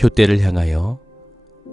표대를 향하여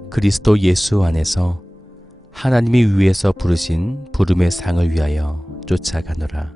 그리스도 예수 안에서 하나님이 위에서 부르신 부름의 상을 위하여 쫓아가노라.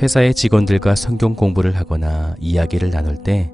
회사의 직원들과 성경 공부를 하거나 이야기를 나눌 때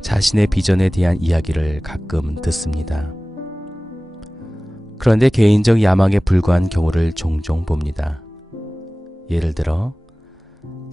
자신의 비전에 대한 이야기를 가끔 듣습니다. 그런데 개인적 야망에 불과한 경우를 종종 봅니다. 예를 들어,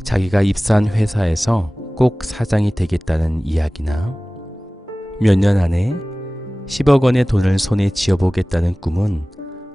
자기가 입사한 회사에서 꼭 사장이 되겠다는 이야기나 몇 년 안에 10억 원의 돈을 손에 쥐어보겠다는 꿈은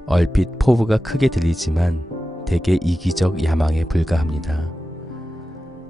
얼핏 포부가 크게 들리지만 대개 이기적 야망에 불과합니다.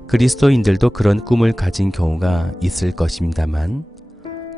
그리스도인들도 그런 꿈을 가진 경우가 있을 것입니다만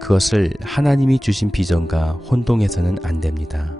그것을 하나님이 주신 비전과 혼동해서는 안 됩니다.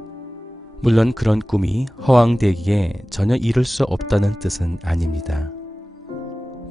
물론 그런 꿈이 허황되기에 전혀 이룰 수 없다는 뜻은 아닙니다.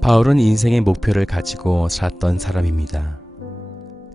바울은 인생의 목표를 가지고 살았던 사람입니다.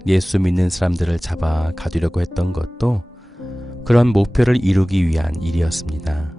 예수 믿는 사람들을 잡아 가두려고 했던 것도 그런 목표를 이루기 위한 일이었습니다.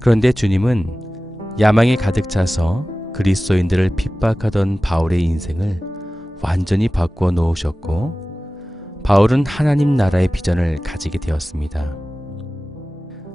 그런데 주님은 야망에 가득 차서 그리스도인들을 핍박하던 바울의 인생을 완전히 바꾸어 놓으셨고 바울은 하나님 나라의 비전을 가지게 되었습니다.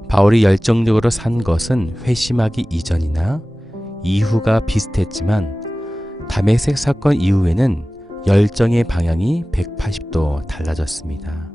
바울이 열정적으로 산 것은 회심하기 이전이나 이후가 비슷했지만 담에색 사건 이후에는 열정의 방향이 180도 달라졌습니다.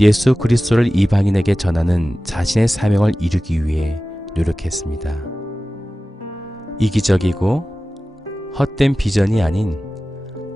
예수 그리스도를 이방인에게 전하는 자신의 사명을 이루기 위해 노력했습니다. 이기적이고 헛된 비전이 아닌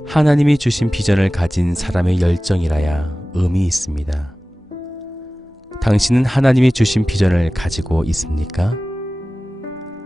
하나님이 주신 비전을 가진 사람의 열정이라야 의미 있습니다. 당신은 하나님이 주신 비전을 가지고 있습니까?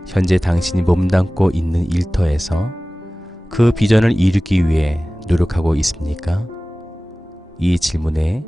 현재 당신이 몸담고 있는 일터에서 그 비전을 이루기 위해 노력하고 있습니까? 이 질문에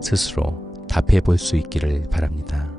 스스로 답해 볼 수 있기를 바랍니다.